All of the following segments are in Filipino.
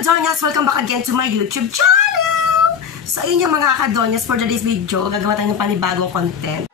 kadonyas! Welcome back again to my YouTube channel! So, ayun yung mga kadonyas for today's video. Gagawa tayo ng panibagong content.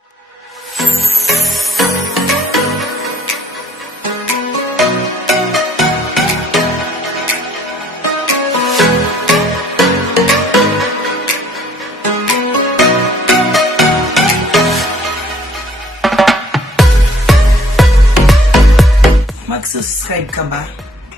Mag-subscribe ka ba?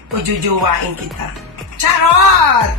O jujuwain kita? Charot!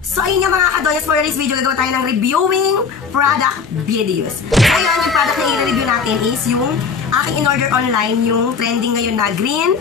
So, ayun yung mga kadoyas for this video. Gagawa tayo ng reviewing product videos. So, ayun, yung product na i-review natin is yung aking in-order online, yung trending ngayon na green,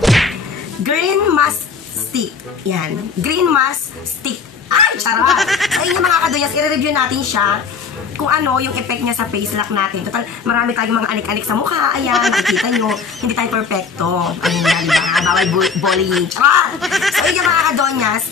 green mask stick. Yan. Green mask stick. Ay, charot! Ayun yung mga kadoyas, i-review natin siya kung ano yung effect niya sa face lock natin. Total, marami tayong mga anik-anik sa mukha. Ayan, nakikita nyo, hindi tayo perfecto. Ayun na, diba? Bawal bu- bullying. Charot! So, yun mga kadonyas,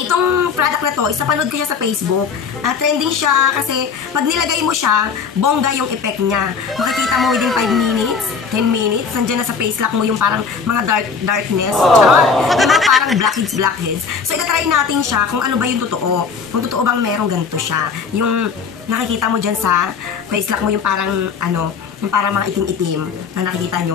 Itong product na to, isapanood ko siya sa Facebook. Uh, trending siya kasi pag nilagay mo siya, bongga yung effect niya. Makikita mo within 5 minutes, 10 minutes, nandiyan na sa face lock mo yung parang mga dark darkness. Charot! Yung mga parang blackheads, blackheads. So, itatry natin siya kung ano ba yung totoo. Kung totoo bang merong ganito siya. Yung nakikita mo dyan sa face lock mo yung parang ano, yung parang mga itim-itim na nakikita nyo.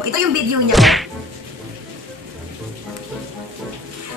Ito yung video niya.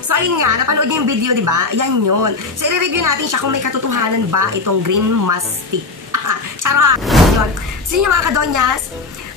So, ayun nga, napanood niyo yung video, di ba? Yan yun. So, i-review natin siya kung may katotohanan ba itong green mastic. Ah, charot! Yun. So, yun yung mga kadonyas,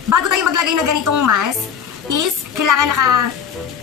bago tayo maglagay ng ganitong mask, is, kailangan naka,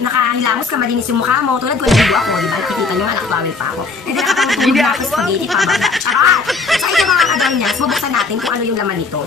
nakahilamos ka, malinis yung mukha mo. Tulad ko, naligo ako, di ba? Nakikita nyo nga, nakatawil pa ako. Hindi nakapangtulog na ako spaghetti pa ba? Charot! So, yung mga kadonyas, mabuksan natin kung ano yung laman nito.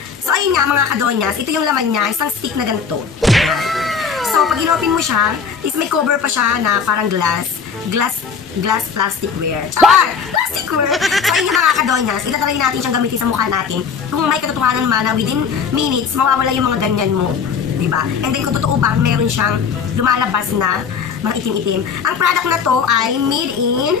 So, ayun nga, mga kadonyas, ito yung laman niya, isang stick na ganito. Ayan. So, pag inopen mo siya, is may cover pa siya na parang glass. Glass glass plasticware. Char! Plasticware! So, ayun yung mga kadonyas, itatry natin siyang gamitin sa mukha natin. Kung may katotohanan man na within minutes, mawawala yung mga ganyan mo. Diba? And then, kung totoo bang meron siyang lumalabas na mga itim-itim. Ang product na to ay made in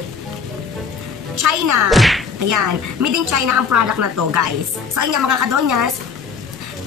China. Ayan. Made in China ang product na to, guys. So, ayun nga mga kadonyas,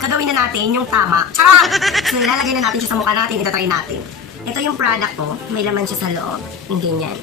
gagawin na natin yung tama. Charot! So, nilalagay na natin siya sa mukha natin, itatry natin. Ito yung product ko. May laman siya sa loob. Yung ganyan.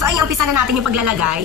So, ayun, umpisa na natin yung paglalagay.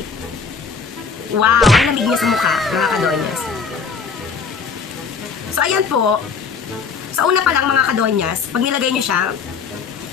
Wow! Ang lamig niya sa mukha, mga kadonyas. So, ayan po. Sa una pa lang, mga kadonyas, pag nilagay niyo siya,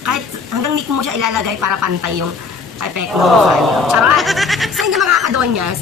kahit hanggang nick mo siya ilalagay para pantay yung effect mukha niyo. Charot! Sa inyo mga kadonyas,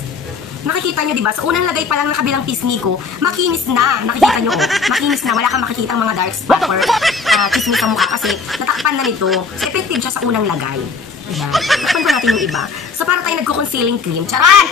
Nakikita nyo, di ba? Sa unang lagay pa lang ng kabilang pisngi ko, makinis na. Nakikita nyo, oh. Makinis na. Wala kang makikita mga dark spot or uh, pisngi sa mukha kasi natakpan na nito. So, effective siya sa unang lagay. Diba? Takpan ko natin yung iba. So, para tayo nagko-concealing cream. Charan!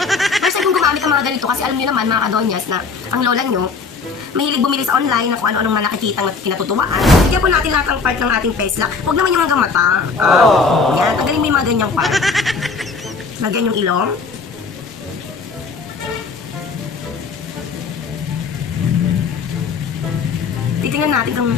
Time kong gumamit ng mga ganito kasi alam niyo naman, mga kadonyas, na ang lola nyo, mahilig bumili sa online na kung ano-anong mga nakikita at kinatutuwaan. Bigyan po natin lahat ng part ng ating face lock. Huwag naman yung hanggang mata. Uh, yan, tanggalin mo yung mga ganyang part. Lagyan yung ilong. Titingnan natin kung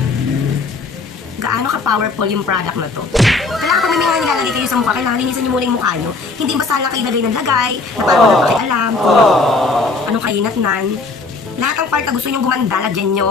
gaano ka-powerful yung product na to. Kailangan pag may mga nilalagay kayo sa mukha, kailangan linisan nyo muna yung mukha nyo. Hindi basta lang kayo lagay ng lagay, na parang wala kayo alam kung anong kainat nan. Lahat ng part na gusto nyo gumanda, lagyan nyo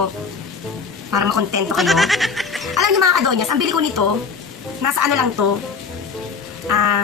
para makontento kayo. Alam niyo mga kadonyas, ang bili ko nito, nasa ano lang to, ah, uh,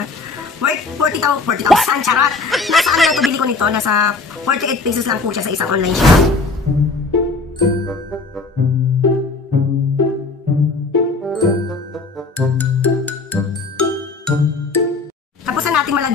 worth 40,000, 40,000, charot. Nasa ano lang to, bili ko nito, nasa 48 pesos lang po siya sa isang online shop.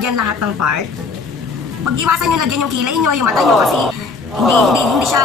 Malagyan lahat ng part. Pag-iwasan nyo lagyan yung kilay nyo, yung mata nyo kasi hindi, hindi, hindi siya,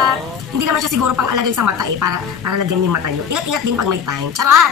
hindi naman siya siguro pang alagay sa mata eh, para, para lagyan yung mata nyo. Ingat-ingat din pag may time. Charot!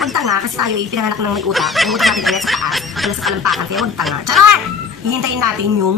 Huwag tanga, kasi tayo eh, pinanganak ng may utak. Ang utak natin kaya sa taas, kaya sa kalampakan, kaya huwag tanga. Charot! Hihintayin natin yung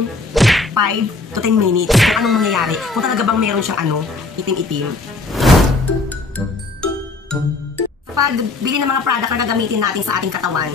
5 to 10 minutes kung anong mangyayari. Kung talaga bang meron siyang ano, itim-itim. Pag bili ng mga product na gagamitin natin sa ating katawan,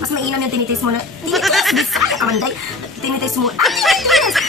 mas mainam yung tinitaste mo na, tinitaste, bisaya ka manday, tinitaste mo, ah, tinitaste,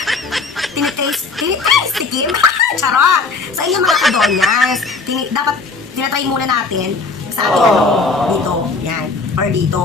tinitaste, tinitaste, tikim, charot! Sa inyo mga kadonyas, tini, dapat tinatry muna natin sa ating ano, dito, yan, or dito.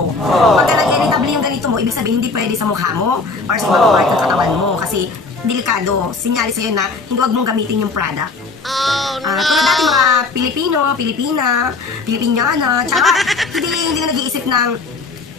Pag talaga irritable yung ganito mo, ibig sabihin hindi pwede sa mukha mo or sa ibang part ng katawan mo. Kasi delikado. Sinyali sa'yo na hindi wag mong gamitin yung product. Oh, Ah, tulad dati mga Pilipino, Pilipina, Pilipiniana, tsaka hindi, hindi na nag-iisip ng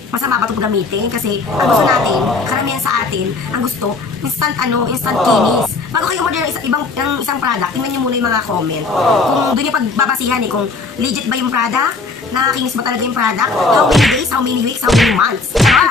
masama ba ito gamitin kasi ang gusto natin, karamihan sa atin, ang gusto, instant ano, instant kinis. Bago kayo order ng isang, ibang, ng isang product, tingnan nyo muna yung mga comment. Kung doon yung pagbabasihan eh, kung legit ba yung product, nakakinis ba talaga yung product, how many days, how many weeks, how many months. Diba?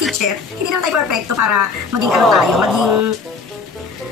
Teacher, hindi naman tayo perfecto para maging ano tayo, maging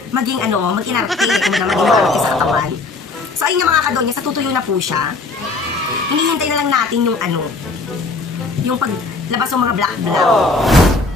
maging ano, mag-inarte, kung na maging inarte sa katawan. So ayun yung mga kadonya, sa tutuyo na po siya. Hinihintay na lang natin yung ano, yung paglabas ng mga black-black.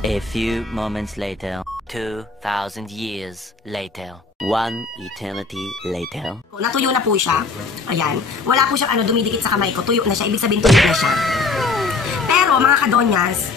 A few moments later, 2,000 years later, one eternity later. Natuyo na po siya. Ayan. Wala po siyang ano, dumidikit sa kamay ko. Tuyo na siya. Ibig sabihin tuyo na siya. Pero mga kadonyas,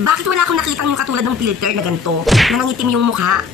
bakit wala akong nakitang yung katulad ng filter na ganito, na nangitim yung mukha?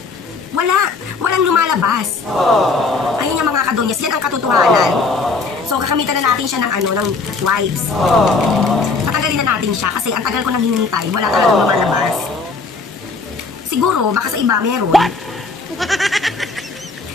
Wala. Walang lumalabas. Ayun yung mga kadonyas. Yan ang katotohanan. So, kakamitan na natin siya ng ano, ng wipes. Tatanggalin na natin siya kasi ang tagal ko nang hinintay. Wala talagang lumalabas. Siguro, baka sa iba meron.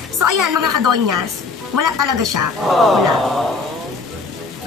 So, ayan, mga kadonyas. Wala talaga siya. Wala.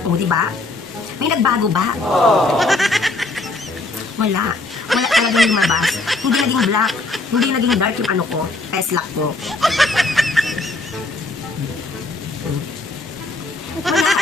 O, di ba? May nagbago ba? Wala. Wala talagang lumabas. Hindi naging black. Hindi naging dark yung ano ko. Tesla ko. Wala.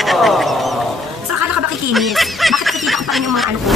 So, akala ka ba kikinis? Bakit nakikita ko pa rin yung mga ano ko?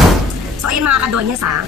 So, ayun mga kadonyas ha.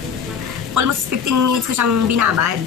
Almost 15 minutes ko siyang binabad.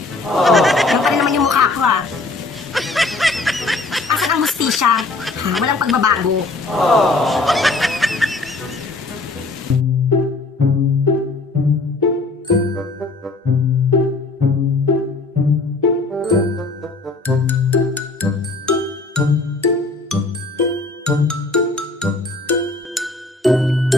Yan pa rin naman yung mukha ko ha. Asan ang hustisya? Ha? Walang pagbabago. Ayan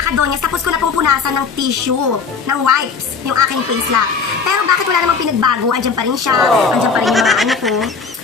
mga kadonyas, tapos ko na pong punasan ng tissue, ng wipes, yung aking face lock. Pero bakit wala namang pinagbago? Andyan pa rin siya, andyan pa rin yung mga ano ko.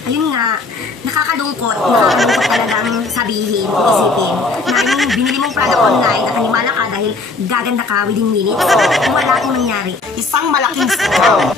Ayun nga, nakakalungkot, nakakalungkot talagang sabihin, isipin, na yung binili mong product online at nanimala ka dahil gaganda ka within minutes, wala akong nangyari. Isang malaking scam.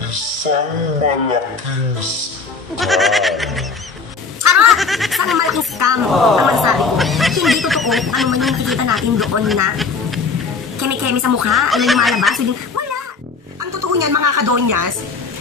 Isang malaking Charot! Isang malaking scam ang masasabi ko. Hindi totoo ano man yung nakikita natin doon na keme-keme sa mukha, ano yung malabas. Hindi, wala! Ang totoo niyan, mga kadonyas,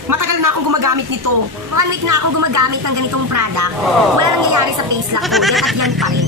matagal na akong gumagamit nito. One week na akong gumagamit ng ganitong product. Wala nangyayari sa face lock ko, yan at yan pa rin.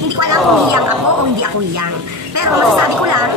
Hindi ko alam kung hiyang ako o hindi ako hiyang. Pero masasabi ko lang,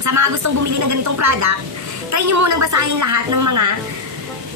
sa mga gustong bumili ng ganitong product, try nyo munang basahin lahat ng mga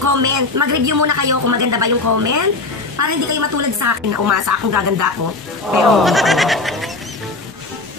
comment. Mag-review muna kayo kung maganda ba yung comment. Para hindi kayo matulad sa akin na umasa akong gaganda ko. Pero pala.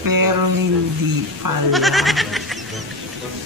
Pero hindi pala.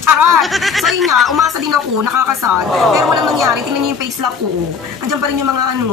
Charot! So yun nga, umasa din ako, nakakasad. Pero walang nangyari, tingnan niyo yung face lock ko. oh. Andiyan pa rin yung mga ano,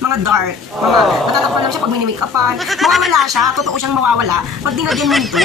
mga dark. Mga, matatakpan lang siya pag minimake-upan. Mawawala siya, totoo siyang mawawala. Pag dinagyan mo ito,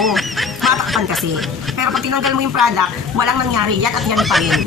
matakpan kasi. Pero pag tinanggal mo yung product, walang nangyari, yan at yan pa rin.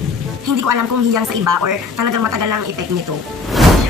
Hindi ko alam kung hiyang sa iba or talagang matagal lang ang effect nito.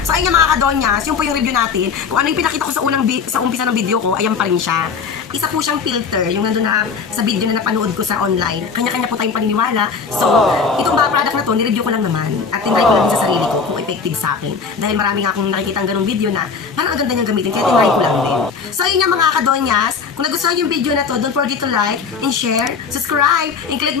So ayun nga mga kadonyas, yun po yung review natin. Kung ano yung pinakita ko sa unang sa umpisa ng video ko, ayan pa rin siya. Isa po siyang filter, yung nandun na sa video na napanood ko sa online. Kanya-kanya po tayong paniniwala. So, itong mga product na to, nireview ko lang naman. At tinry ko lang sa sarili ko kung effective sa akin. Dahil marami nga akong nakikita ang ganung video na parang ang ganda niyang gamitin, kaya tinry ko lang din. So ayun nga mga kadonyas, kung nagustuhan yung video na to, don't forget to like and share, subscribe, and click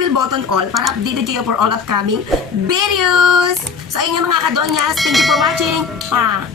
bell button all para updated kayo for all upcoming videos. So ayun nga mga kadonyas, thank you for watching. Ah.